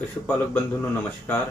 पशुपालक बंधूंनो नमस्कार.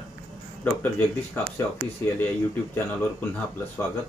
डॉक्टर जगदीश कापसे ऑफिशियल या यूट्यूब चॅनलवर पुन्हा आपलं स्वागत.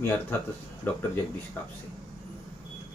मी अर्थातच डॉक्टर जगदीश कापसे.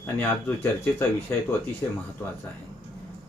आणि आज जो चर्चेचा विषय तो अतिशय महत्त्वाचा आहे.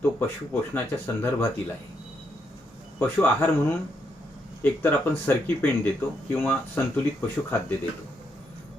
तो पशुपोषणाच्या संदर्भातील आहे. पशु आहार म्हणून एकतर आपण सरकी पेंड देतो किंवा संतुलित पशुखाद्य देतो.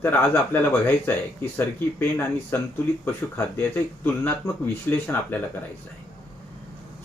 तर आज आपल्याला बघायचं आहे की सरकी पेंड आणि संतुलित पशुखाद्य याचं एक तुलनात्मक विश्लेषण आपल्याला करायचं आहे.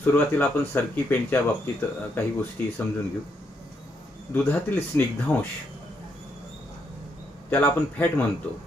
सुरुवातीला आपण सरकी पेंटच्या बाबतीत काही गोष्टी समजून घेऊ. दुधातील स्निग्धांश त्याला आपण फॅट म्हणतो.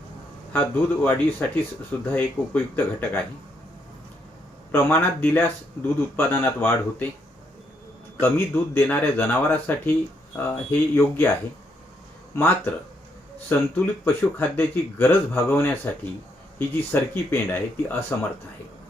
हा दूध वाढीसाठी सुद्धा एक उपयुक्त घटक आहे. प्रमाणात दिल्यास दूध उत्पादनात वाढ होते. कमी दूध देणाऱ्या जनावरांसाठी हे योग्य आहे. मात्र संतुलित पशुखाद्याची गरज भागवण्यासाठी ही जी सरकी पेंड आहे ती असमर्थ आहे.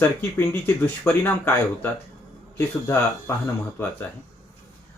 सरकी पिंडीचे दुष्परिणाम काय होतात हे सुद्धा पाहणं महत्वाचं आहे.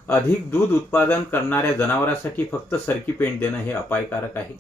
अधिक दूध उत्पादन करणाऱ्या जनावरांसाठी फक्त सरकी पेंड देणं हे अपायकारक आहे.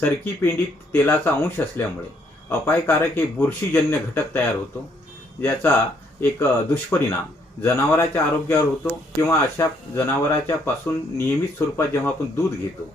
सरकी पेंडीत तेलाचा अंश असल्यामुळे अपायकारक हे बुरशीजन्य घटक तयार होतो ज्याचा एक दुष्परिणाम जनावराच्या आरोग्यावर होतो किंवा अशा जनावराच्या पासून नियमित स्वरूपात जेव्हा आपण दूध घेतो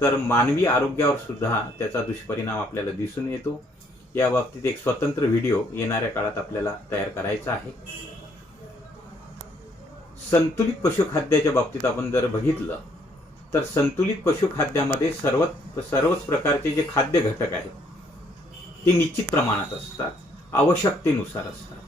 तर मानवी आरोग्यावर सुद्धा त्याचा दुष्परिणाम आपल्याला दिसून येतो. या बाबतीत एक स्वतंत्र व्हिडिओ येणाऱ्या काळात आपल्याला तयार करायचा आहे. संतुलित पशुखाद्याच्या बाबतीत आपण जर बघितलं तर संतुलित पशुखाद्यामध्ये सर्व सर्वच प्रकारचे जे खाद्य घटक आहेत ते निश्चित प्रमाणात असतात आवश्यकतेनुसार असतात.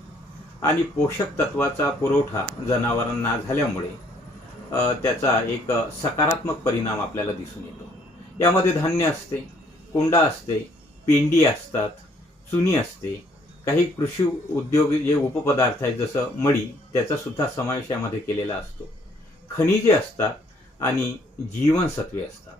आणि पोषक तत्वाचा पुरवठा जनावरांना झाल्यामुळे त्याचा एक सकारात्मक परिणाम आपल्याला दिसून येतो. यामध्ये धान्य असते कोंडा असते पेंडी असतात चुनी असते. काही कृषी उद्योग जे उपपदार्थ आहेत जसं मळी त्याचा सुद्धा समावेश यामध्ये केलेला असतो. खनिजे असतात आणि जीवनसत्वे असतात.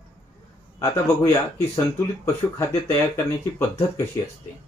आता बघूया की संतुलित पशुखाद्य तयार करण्याची पद्धत कशी असते.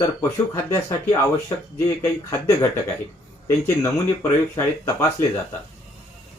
तर पशुखाद्यासाठी आवश्यक जे काही खाद्य घटक आहेत त्यांचे नमुने प्रयोगशाळेत तपासले जातात.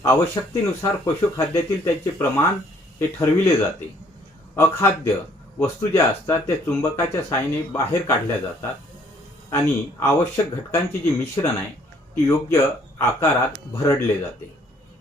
आवश्यकतेनुसार पशुखाद्यातील त्यांचे प्रमाण हे ठरविले जाते. अखाद्य वस्तू ज्या असतात त्या चुंबकाच्या साहाय्याने बाहेर काढल्या जातात. आणि आवश्यक घटकांचे जे मिश्रण आहे ती योग्य आकारात भरडले जाते.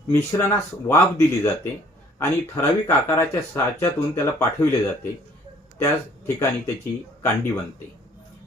मिश्रणास वाफ दिली जाते आणि ठराविक आकाराच्या साच्यातून त्याला पाठविले जाते. त्याच ठिकाणी त्याची कांडी बनते.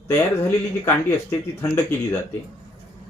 तयार झालेली जी कांडी असते ती थंड केली जाते.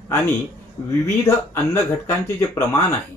आणि विविध अन्न घटकांचे जे प्रमाण आहे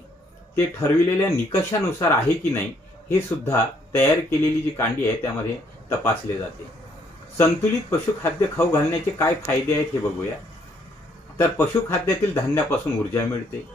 ते ठरविलेल्या निकषानुसार आहे की नाही हे सुद्धा तयार केलेली जी कांडी आहे त्यामध्ये तपासले जाते. संतुलित पशुखाद्य खाऊ घालण्याचे काय फायदे आहेत हे बघूया. तर पशुखाद्यातील धान्यापासून ऊर्जा मिळते.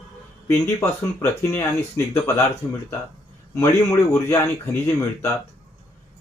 पिंडीपासून प्रथिने आणि स्निग्ध पदार्थ मिळतात. मळीमुळे ऊर्जा आणि खनिजे मिळतात.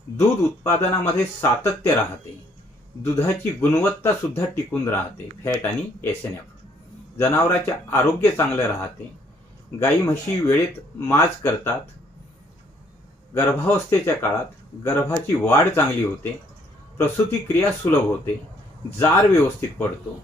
दूध उत्पादनामध्ये सातत्य राहते. दुधाची गुणवत्ता सुद्धा टिकून राहते. फॅट आणि एस एन एफ जनावराचे आरोग्य चांगले राहते. गाई म्हशी वेळेत माज करतात. गर्भावस्थेच्या काळात गर्भाची वाढ चांगली होते प्रसूती क्रिया सुलभ होते जार व्यवस्थित पडतो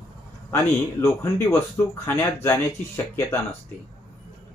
आणि लोखंडी वस्तू खाण्यात जाण्याची शक्यता नसते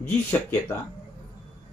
जी शक्यता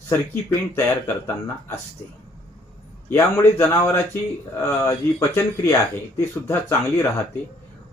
सरकी पेंट तयार करताना असते. यामुळे जनावराची जी पचनक्रिया आहे ती सुद्धा चांगली राहते.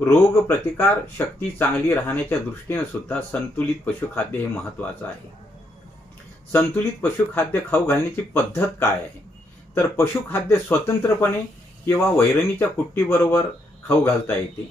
रोग प्रतिकार शक्ती चांगली राहण्याच्या दृष्टीने सुद्धा संतुलित पशुखाद्य हे महत्वाचं आहे. संतुलित पशुखाद्य खाऊ घालण्याची पद्धत काय आहे? तर पशुखाद्य स्वतंत्रपणे किंवा वैरणीच्या कुट्टीबरोबर खाऊ घालता येते.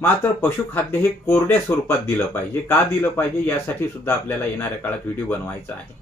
मात्र पशुखाद्य हे कोरड्या स्वरूपात दिलं पाहिजे. का दिलं पाहिजे? यासाठी सुद्धा आपल्याला येणाऱ्या काळात व्हिडिओ बनवायचा आहे.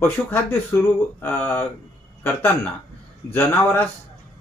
पशुखाद्य सुरू करताना जनावरास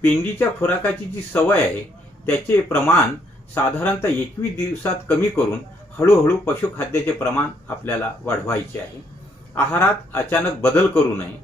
पेंडीच्या खुराकाची जी सवय आहे त्याचे प्रमाण साधारणतः एकवीस दिवसात कमी करून हळूहळू पशुखाद्याचे प्रमाण आपल्याला वाढवायचे आहे. आहारात अचानक बदल करू नये.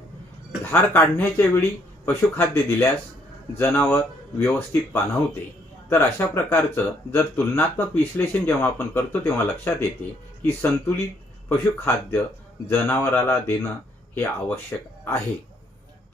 धार काढण्याच्या वेळी पशुखाद्य दिल्यास जनावर व्यवस्थित पाणवते तर अशा प्रकारचं जर तुलनात्मक विश्लेषण जेव्हा आपण करतो तेव्हा लक्षात येते की संतुलित पशुखाद्य जनावराला देणं हे आवश्यक आहे.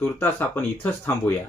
तुर्तास आपण इथंच थांबूया.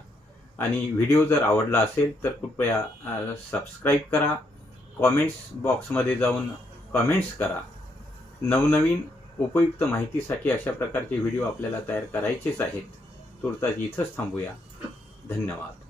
आणि व्हिडिओ जर आवडला असेल तर कृपया सबस्क्राईब करा. कॉमेंट्स बॉक्समध्ये जाऊन कमेंट्स करा. नवनवीन उपयुक्त माहितीसाठी अशा प्रकारचे व्हिडिओ आपल्याला तयार करायचेच आहेत. तुर्तास इथंच थांबूया. धन्यवाद.